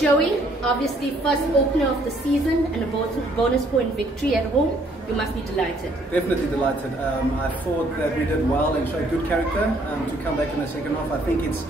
Joey, obviously first opener of the season and a bonus point victory at home. You must be delighted. Definitely delighted. Um, I thought that we did well and showed good character um, to come back in the second half. I think it's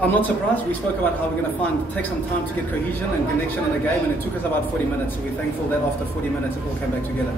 I'm not surprised. We spoke about how we're going to find take some time to get cohesion and connection in the game, and it took us about 40 minutes. So we're thankful that after 40 minutes it all came back together.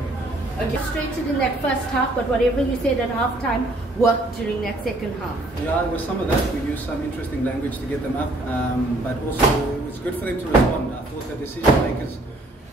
Okay. Frustrated in that first half, but whatever you said at halftime worked during that second half. Yeah, it was some of that. We used some interesting language to get them up, um, but also it's good for them to respond. I thought the decision makers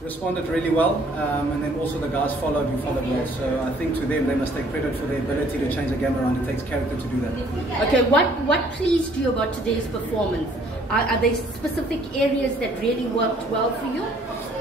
responded really well, um, and then also the guys followed who followed well. So I think to them, they must take credit for their ability to change the game around. It takes character to do that. Okay, what what pleased you about today's performance? Are, are there specific areas that really worked well for you?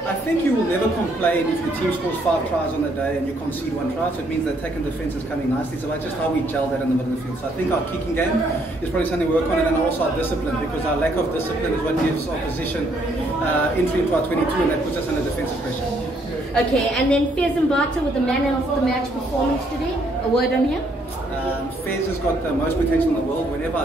I think you will never complain if your team scores five tries on the day and you concede one try. So it means the attacking defence is coming nicely. So that's just how we gel that in the middle of the field. So I think our kicking game is probably something we work on, and then also our discipline because our lack of discipline is what gives opposition uh, entry into our 22, and that puts us under pressure. Okay, and then Fez and Mbatha with the man of the match performance today. A word on him? Um, Fez has got the most potential in the world. Whenever I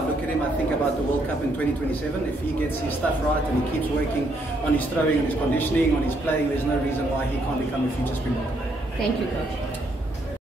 look at him, I think about the World Cup in 2027. If he gets his stuff right and he keeps working on his throwing, on his conditioning, on his playing, there's no reason why he can't become a future Springbok. Thank you, Coach.